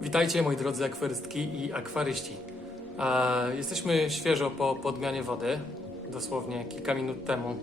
Witajcie moi drodzy akwarystki i akwaryści. Jesteśmy świeżo po podmianie wody. Dosłownie kilka minut temu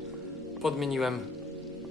podmieniłem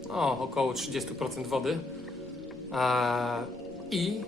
no, około 30% wody. I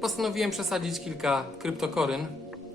postanowiłem przesadzić kilka kryptokoryn,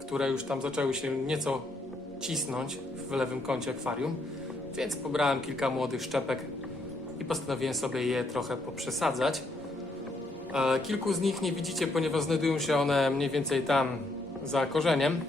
które już tam zaczęły się nieco cisnąć w lewym kącie akwarium. Więc pobrałem kilka młodych szczepek i postanowiłem sobie je trochę poprzesadzać. Kilku z nich nie widzicie, ponieważ znajdują się one mniej więcej tam za korzeniem.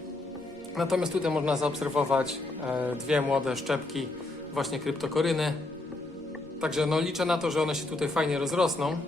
Natomiast tutaj można zaobserwować e, dwie młode szczepki, właśnie kryptokoryny. Także no, liczę na to, że one się tutaj fajnie rozrosną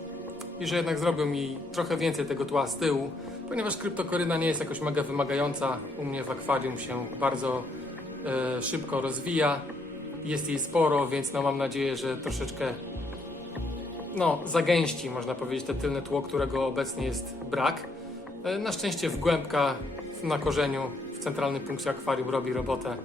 i że jednak zrobią mi trochę więcej tego tła z tyłu, ponieważ kryptokoryna nie jest jakoś mega wymagająca. U mnie w akwarium się bardzo e, szybko rozwija. Jest jej sporo, więc no, mam nadzieję, że troszeczkę no, zagęści, można powiedzieć, te tylne tło, którego obecnie jest brak. E, Na szczęście wgłębka na korzeniu w centralnym punkcie akwarium robi robotę.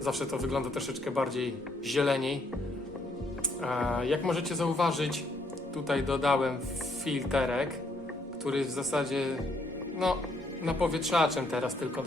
Zawsze to wygląda troszeczkę bardziej zieleniej. E, Jak możecie zauważyć, tutaj dodałem filterek, który w zasadzie no, napowietrzaczem teraz tylko.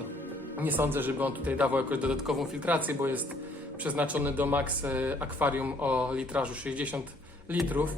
Nie sądzę, żeby on tutaj dawał jakąś dodatkową filtrację, bo jest przeznaczony do max e, akwarium o litrażu 60 litrów.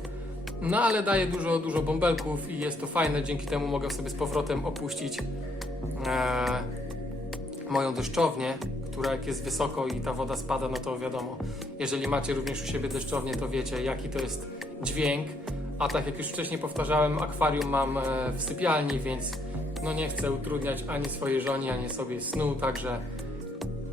No ale daje dużo, dużo bąbelków i jest to fajne, dzięki temu mogę sobie z powrotem opuścić e, moją deszczownię, która jak jest wysoko i ta woda spada, no to wiadomo, jeżeli macie również u siebie deszczownię, to wiecie jaki to jest dźwięk. A tak jak już wcześniej powtarzałem, akwarium mam e, w sypialni, więc no nie chcę utrudniać ani swojej żonie, ani sobie snu, także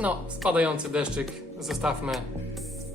no spadający deszczyk zostawmy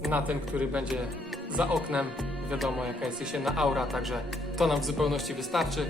na tym, który będzie za oknem. Wiadomo, jaka jest jesienna aura, także to nam w zupełności wystarczy.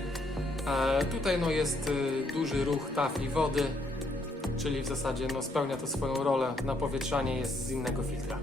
E, tutaj no, jest y, duży ruch tafli wody, czyli w zasadzie no, spełnia to swoją rolę. Napowietrzanie jest z innego filtra.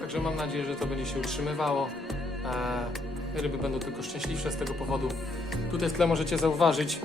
Także mam nadzieję, że to będzie się utrzymywało. E, ryby będą tylko szczęśliwsze z tego powodu. Tutaj w tle możecie zauważyć,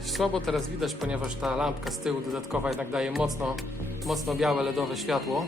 słabo teraz widać, ponieważ ta lampka z tyłu dodatkowa jednak daje mocno, mocno białe LEDowe światło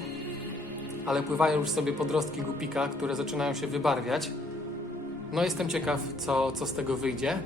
ale pływają już sobie podrostki gupika, które zaczynają się wybarwiać. No jestem ciekaw, co, co z tego wyjdzie.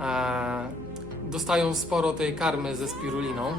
Eee, dostają sporo tej karmy ze spiruliną,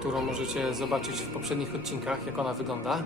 którą możecie zobaczyć w poprzednich odcinkach, jak ona wygląda.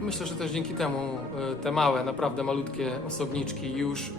Myślę, że też dzięki temu e, te małe, naprawdę malutkie osobniczki już,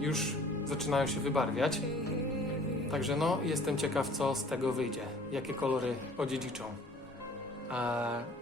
już zaczynają się wybarwiać. Także no, jestem ciekaw, co z tego wyjdzie, jakie kolory odziedziczą.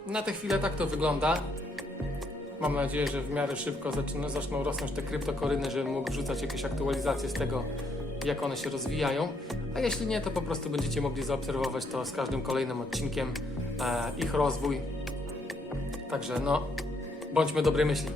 Na tę chwilę tak to wygląda. Mam nadzieję, że w miarę szybko zaczyna, zaczną rosnąć te kryptokoryny, żebym mógł wrzucać jakieś aktualizacje z tego, jak one się rozwijają. A jeśli nie, to po prostu będziecie mogli zaobserwować to z każdym kolejnym odcinkiem, e, ich rozwój. Także no, bądźmy dobrej myśli.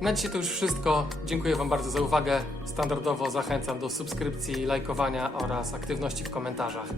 Na dzisiaj to już wszystko. Dziękuję Wam bardzo za uwagę. Standardowo zachęcam do subskrypcji, lajkowania oraz aktywności w komentarzach.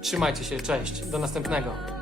Trzymajcie się, cześć, do następnego.